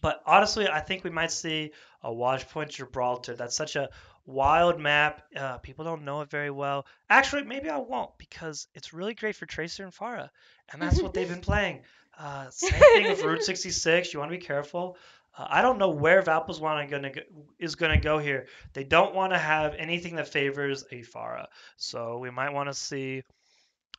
but honestly, I think we might see a Watchpoint Gibraltar. That's such a wild map. Uh, people don't know it very well. Actually, maybe I won't because it's really great for Tracer and Pharah, and that's what they've been playing. Uh, same thing with Route 66. You want to be careful. Uh, I don't know where Valpo's want gonna go, is gonna go here. They don't want to have anything that favors a Pharah, so we might want to see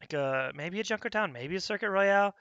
like a maybe a Junkertown, maybe a Circuit Royale.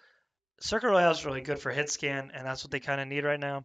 Circuit Royale is really good for hit scan, and that's what they kind of need right now.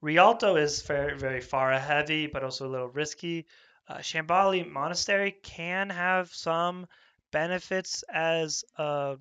Rialto is very very Pharah heavy, but also a little risky. Uh, Shambali Monastery can have some benefits as um,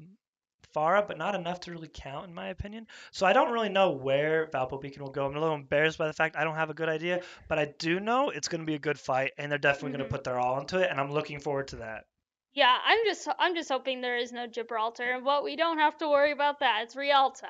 Pharah, but not enough to really count, in my opinion. So I don't really know where Valpo Beacon will go. I'm a little embarrassed by the fact I don't have a good idea, but I do know it's going to be a good fight, and they're definitely going Mhm. to put their all into it, and I'm looking forward to that. Yeah, I'm just I'm just hoping there is no Gibraltar, but we don't have to worry about that. It's Rialto.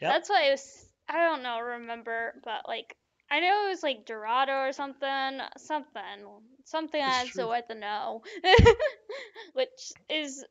Yep. That's why I was I don't know remember, but like I know it was like Dorado or something, something, something It's I had true. at the know, which is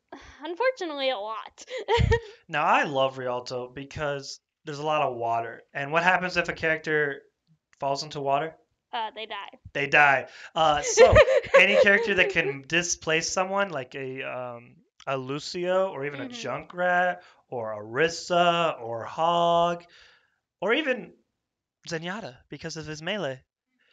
unfortunately a lot. Now I love Rialto because there's a lot of water. And what happens if a character falls into water? uh, they die. They die. Uh, so any character that can displace someone, like a um, a Lucio or even a Mhm. Junkrat or a Rissa or Hog or even Zenyatta because of his melee.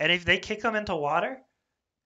And if they kick them into water,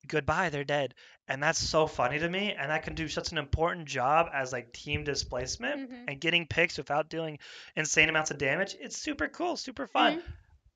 goodbye, they're dead. And that's so funny to me. And that can do such an important job as like team displacement Mhm. and getting picks without doing insane amounts of damage. It's super cool, super fun. Mhm.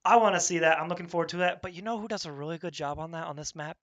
I want to see that. I'm looking forward to that. But you know who does a really good job on that on this map?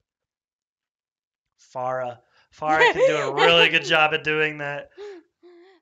Pharah. Pharah can do a really good job at doing that.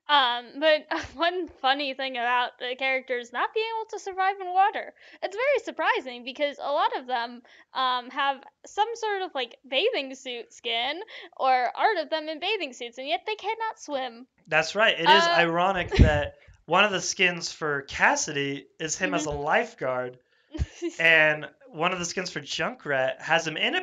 Um, but one funny thing about the characters not being able to survive in water, it's very surprising because a lot of them um, have some sort of like bathing suit skin or art of them in bathing suits, and yet they cannot swim. That's right. It is Uh, ironic that one of the skins for Cassidy is him as a lifeguard, and one of the skins for Junkrat has him in a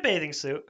bathing suit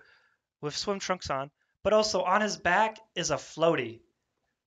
with swim trunks on, but also on his back is a floaty,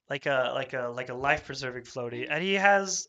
like a like a like a life preserving floaty, and he has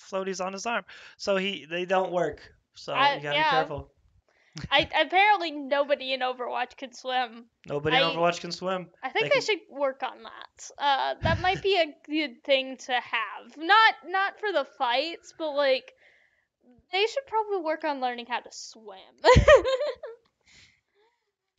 floaties on his arm, so he they don't work. So I- you gotta yeah. be careful. I apparently nobody in Overwatch can swim. Nobody in Overwatch can swim. I think They they, should work on that. Uh, that might be a good thing to have. Not not for the fights, but like they should probably work on learning how to swim.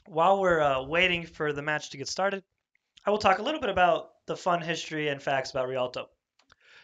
While we're uh, waiting for the match to get started, I will talk a little bit about the fun history and facts about Rialto.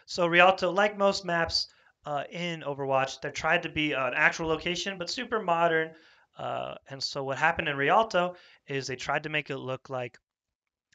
So Rialto, like most maps uh, in Overwatch, they tried to be an actual location, but super modern. Uh, and so what happened in Rialto is they tried to make it look like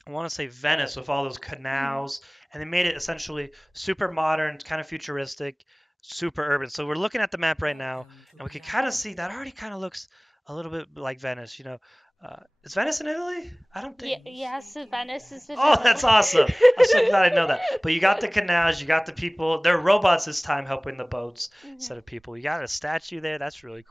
I want to say Venice with all those canals, and they made it essentially super modern, kind of futuristic, super urban. So we're looking at the map right now, and we can kind of see that already kind of looks a little bit like Venice. You know, uh, is Venice in Italy? I don't think. yes, Venice is. Oh, that's awesome! I'm so glad I know that. But you got the canals, you got the people. They're robots this time helping the boats Mhm. instead of people. You got a statue there. That's really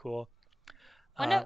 cool. Of- Um,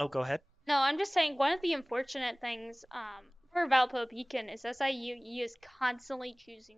oh, go ahead. No, I'm just saying one of the unfortunate things um, for Valpo Beacon is SIU is constantly choosing.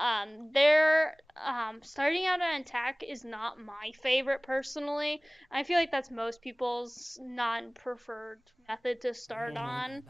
Um, their um, starting out on attack is not my favorite personally. I feel like that's most people's non-preferred method to start on.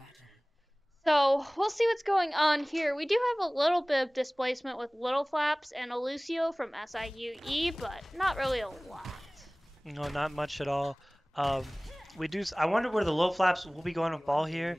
So we'll see what's going on here. We do have a little bit of displacement with Little Flaps and a Lucio from SIUE, but not really a lot. No, not much at all. Um, we do. s- I wonder where the low flaps will be going with ball here.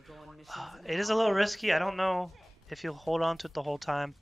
Uh, it is a little risky. I don't know if you'll hold on to it the whole time.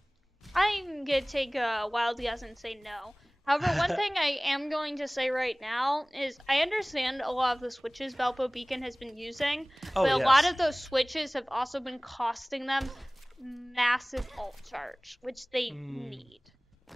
I'm gonna take a wild guess and say no. However, one thing I am going to say right now is I understand a lot of the switches Valpo Beacon has been using, Oh, but a yes. lot of those switches have also been costing them massive alt charge, which they Mm. need.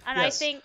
And I think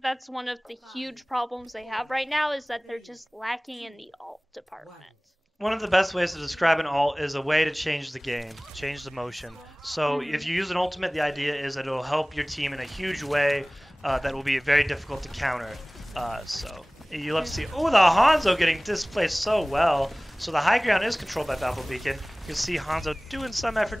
that's one of the huge problems they have right now is that they're just lacking in the alt department. One of the best ways to describe an ult is a way to change the game, change the motion. So Mhm. if you use an ultimate, the idea is that it'll help your team in a huge way uh, that will be very difficult to counter. Uh, so you love to see. Oh, the Hanzo getting displaced so well. So the high ground is controlled by Valpo Beacon. You can see Hanzo doing some effort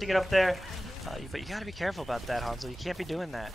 to get up there, uh, but you got to be careful about that, Hanzo. You can't be doing that.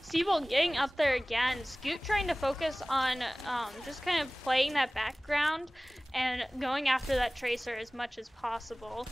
Siebel getting up there again. Scoot trying to focus on um, just kind of playing that background and going after that tracer as much as possible.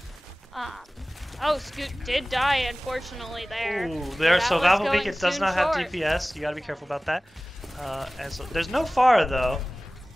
Um, oh, Scoot did die, unfortunately, there. Ooh, there. That So going Beacon does not have short. DPS. You got to be careful about that. Uh, and so there's no far, though.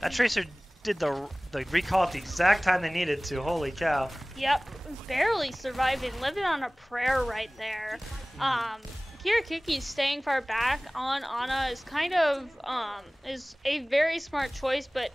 That Tracer did the the recall at the exact time they needed to. Holy cow! Yep, barely surviving, living on a prayer right there. Um, Kirakuki staying far back on Ana is kind of um, is a very smart choice, but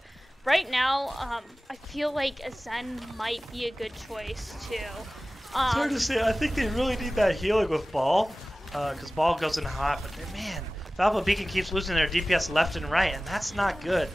right now um, I feel like a Zen might be a good choice too. It's hard Um, to say. I think they really need that healing with Ball, because Ball goes in hot. But man, Valpo Beacon keeps losing their DPS left and right, and that's not good.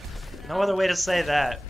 No other way to say that.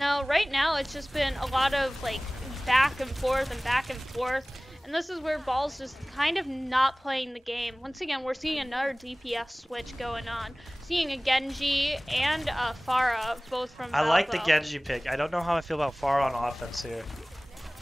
no, right now it's just been a lot of like back and forth and back and forth, And this is where Ball's just kind of not playing the game. Once again, we're seeing another DPS switch going on. Seeing a Genji and a Pharah, both from I like the Genji pick. I don't know how I feel about Far on offense here.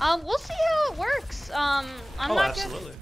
Um, we'll see how it works. Um, I'm oh, not gonna, absolutely.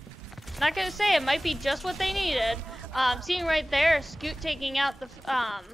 not gonna say it might be just what they needed. Um, seeing right there, Scoot taking out the um,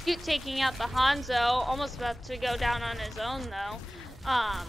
Scoot taking out the Hanzo, almost about to go down on his own though. Um,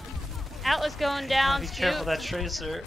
Atlas going down. Be Scoot careful that Tracer.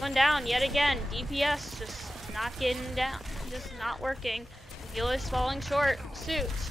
going down yet again. DPS just not getting down, just not working. Gillis falling short. Suits.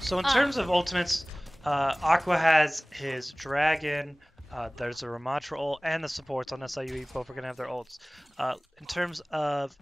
So in Uh. terms of ultimates, uh, Aqua has his Dragon. Uh, there's a Ramattra ult and the supports on SIUE. Both are gonna have their ults. Uh, in terms of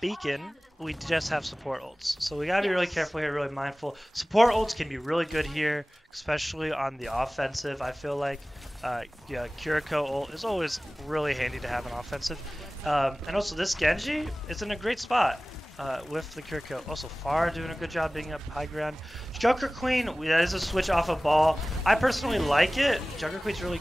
Beacon, we just have support ults. So we gotta be really careful here, really mindful. Support ults can be really good here, especially on the offensive. I feel like uh, yeah, Kiriko ult is always really handy to have an offensive. Um, and also this Genji is in a great spot uh, with the Kiriko. Also Far doing a good job being up high ground. Junker Queen, that is a switch off a ball. I personally like it. Junker Queen's really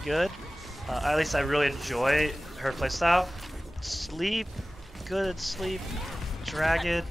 good. Uh, at least I really enjoy her playstyle. Sleep, good at sleep. Dragon.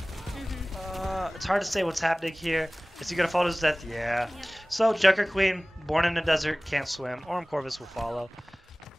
Uh, it's hard to say what's happening here. Is he gonna fall to his death? Yeah. Yeah. So Junker Queen, born in the desert, can't swim. Orm Corvus will follow.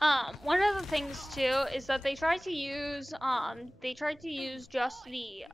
Um, one of the things too is that they tried to use um they tried to use just the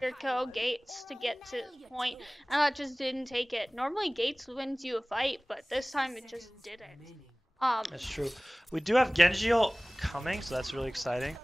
Kirko gates to get to the point, and that just didn't take it. Normally Gates wins you a fight, but this time it just didn't. Um, That's true. We do have Genji ult coming, so that's really exciting.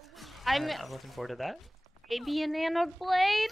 I'm I'm looking forward to that. maybe a nano blade.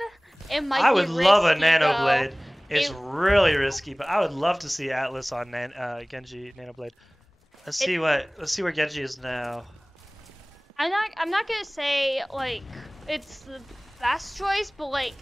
It might. I would love a Nano. Blade. It's It- really risky, but I would love to see Atlas on Nan- uh, Genji Nano Blade. Let's It- see what let's see where Genji is now. I'm not. I'm not gonna say like it's the best choice, but like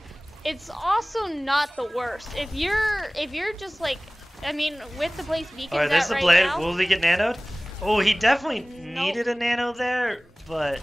it's also not the worst. If you're if you're just like, I mean, with the place Beacon's All right, there's the right blade. now, Will he get nanoed? Oh, he definitely Nope. needed a nano there, but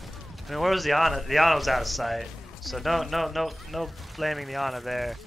I mean, where was the Ana? The Ana was out of sight, so no, no, no, no blaming the Ana there.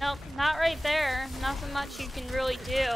Nope, not right there. Nothing much you can really do.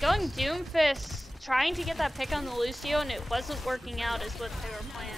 Going Doomfist, trying to get that pick on the Lucio, and it wasn't working out is what they were planning.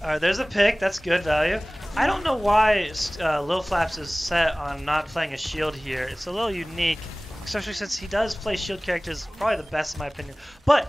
All right, there's a pick. That's good value. I don't know why uh, Lil Flaps is set on not playing a shield here. It's a little unique, especially since he does play shield characters probably the best in my opinion. But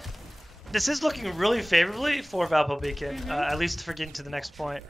this is looking really favorably for Valpo Beacon, Mhm. uh, at least for getting to the next point.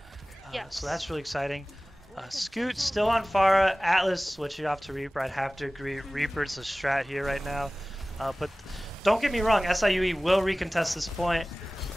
Uh, Yes. So that's really exciting. Uh, Scoot still on Farah. Atlas switching off to Reaper. I'd have to agree. Reaper's a strat here right now. Uh, but don't get me wrong, SIUE will recontest this point.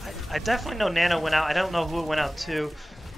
I, I definitely know Nano went out. I don't know who it went out to.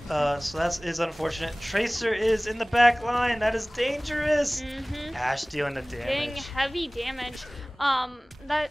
Uh, so that is unfortunate. Tracer is in the back line. That is dangerous. Mm-hmm. Ash dealing the damage. heavy damage. Um, that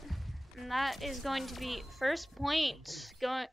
that is going to be first point. Going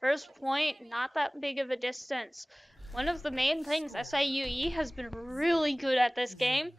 first point, not that big of a distance. One of the main things SIUE has been really good at this game,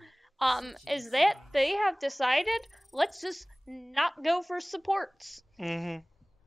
um, is that they have decided let's just not go for supports. Mm-hmm.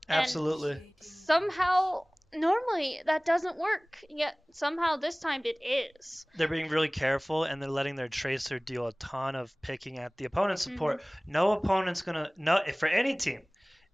Absolutely. Somehow, normally that doesn't work. Yet somehow this time it is. They're being really careful and they're letting their tracer deal a ton of picking at the opponent's mm-hmm. support. No opponent's gonna no if for any team,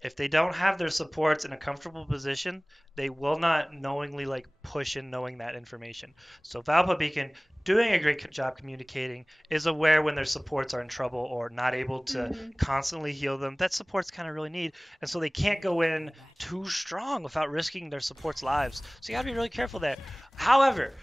if they don't have their supports in a comfortable position, they will not knowingly like push in knowing that information. So Valpo Beacon doing a great job communicating is aware when their supports are in trouble or not able to Mhm. constantly heal them. That supports kind of really need, and so they can't go in too strong without risking their supports' lives. So you gotta be really careful there. However,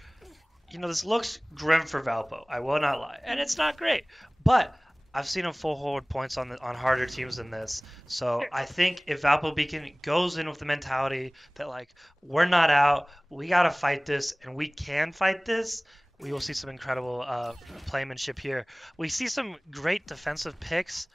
you know this looks grim for Valpo. I will not lie, and it's not great, but. I've seen them full hold points on the, on harder teams than this, so I think if Valpo Beacon goes in with the mentality that like we're not out, we gotta fight this, and we can fight this, we will see some incredible uh, playmanship here. We see some great defensive picks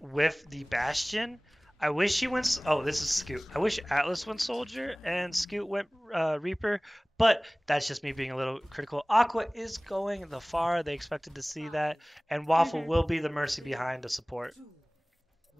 with the Bastion. I wish he went. Oh, this is Scoot. I wish Atlas went Soldier and Scoot went uh, Reaper, but that's just me being a little critical. Aqua is going the far. They expected to see that, and Waffle Mhm. will be the mercy behind to support.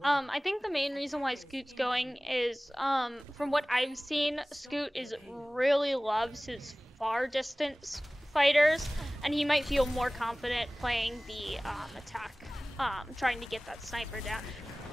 Um, I think the main reason why Scoot's going is, um, from what I've seen, Scoot is really loves his far distance fighters, and he might feel more confident playing the um, attack, um, trying to get that sniper down.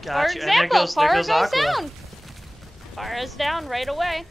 Got For you. Example, goes, there Far goes goes down. Pharah's down right away.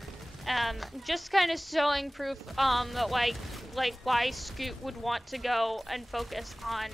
Um, just kind of showing proof um, that like like why Scoot would want to go and focus on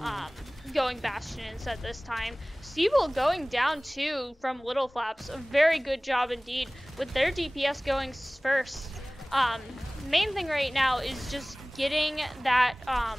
um, going Bastions at this time. Siebel going down too from Little Flaps. A very good job indeed with their DPS going first. Um, main thing right now is just getting that um,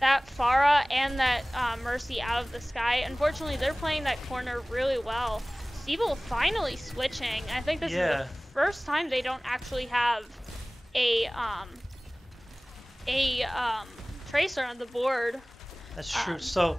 that Pharah and that uh, Mercy out of the sky. Unfortunately, they're playing that corner really well. Siebel finally switching. I think this is the first time they don't actually have a um, a um, tracer on the board. That's true. Um, so,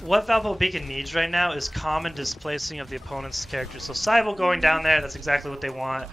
what Valpo Beacon needs right now is common displacing of the opponent's character. So, Cybele going down there, that's exactly what they want.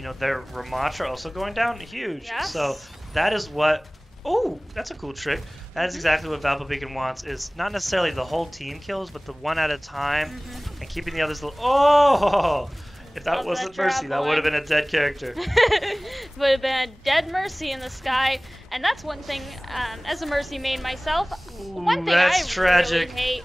You know, their Ramattra also going down, huge. Yes. So, that is what. Oh, that's a cool trick. That is exactly what Valpo Beacon wants. Is not necessarily the whole team kills, but the one at a time, and keeping the others. Oh, if that Love wasn't Mercy, that would have been a dead character. would have been a dead Mercy in the sky, and that's one thing. Um, as a Mercy main myself, one thing that's I tragic. really hate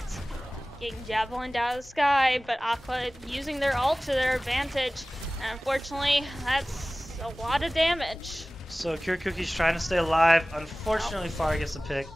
getting javelin out of the sky, but Aqua using their ult to their advantage, and unfortunately, that's a lot of damage. So Cure Cookie's trying to stay alive. Unfortunately, Far gets the pick.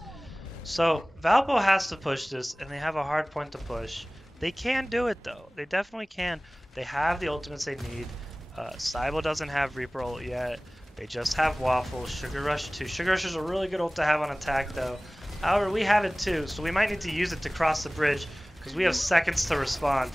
So Valpo has to push this, and they have a hard point to push. They can do it though. They definitely can. They have the ultimates they need. Uh, Cybele doesn't have Reaper ult yet. They just have Waffle. Sugar Rush too. Sugar Rush is a really good ult to have on attack though. However, we have it too, so we might need to use it to cross the bridge because we have seconds to respond.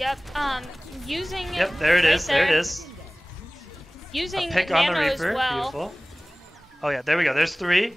Yep. Um, using Yep, there it right is. There it is. Using A pick on the Nano Reaper. as well. Beautiful. Oh yeah, there we go. There's three.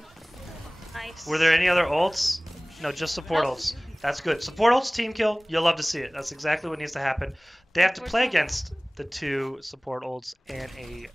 Nice. Were there any other ults? No, just support Nope. ults. That's good. Support ults, team kill. You'll love to see it. That's exactly what needs to happen. They have to play against the two support ults and a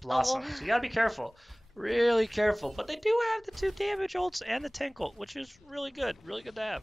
blossom. Oh. So you gotta be careful. Really careful. But they do have the two damage ults and the tank ult, which is really good. Really good to have.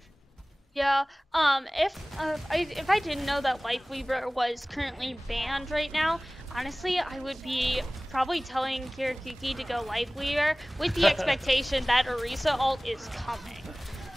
Yeah. Um. If uh, I if I didn't know that Lifeweaver was currently banned right now, honestly, I would be probably telling Kirakuki to go Lifeweaver with the expectation that Orisa alt is coming.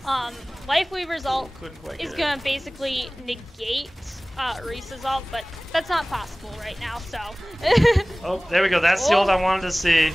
Um. Lifeweaver's ult Couldn't quite is gonna basically negate uh, Orisa's ult, but that's not possible right now. So. Oh, there we go. That's the ult I wanted to see.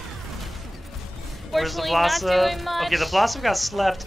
Where's the Fortunately, not blossom? doing much. Okay, the blossom got slept.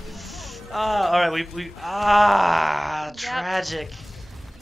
Ah, all right. We we ah Yep. tragic.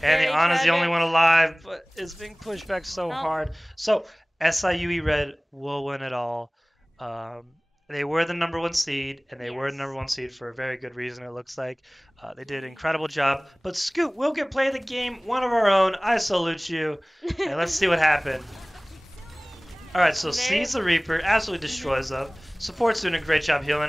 And Very the Ana's the only one alive, but it's being pushed back so Nope. hard. So SIUE Red will win it all. Um, they were the number one seed, and they were the number one seed for a very good reason. It looks like uh, they did an incredible job. But Scoot will get play the game, one of our own. I salute you. and let's see what happened. All right, so Very- sees the Reaper, absolutely destroys them. Support's doing a great job healing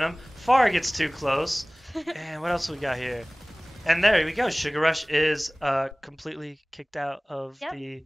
him. Far gets too close. And what else we got here? And there we go. Sugar Rush is uh, completely kicked out of Yep. the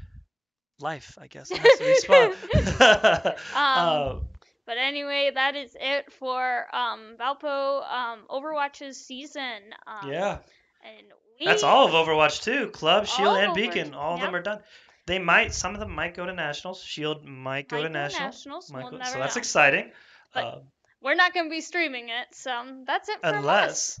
life, I guess. It has to respawn. Um, Um, But anyway, that is it for um, Valpo um, Overwatch's season. Um, yeah, And we, that's all of Overwatch too. Club, Shield, All and Beacon. Overwatch, All of them are done. They might. Some of them might go to nationals. Shield might go might to nationals. nationals. Might We'll go- so that's know. exciting. But Um, We're not going to be streaming it, so that's it from us.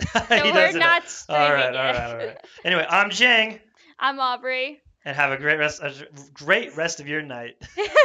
unless. No, He we're know. not streaming All right, it. all right, all right. Anyway, I'm Jing. I'm Aubrey. and have a great rest, a great rest of your night.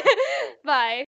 Bye.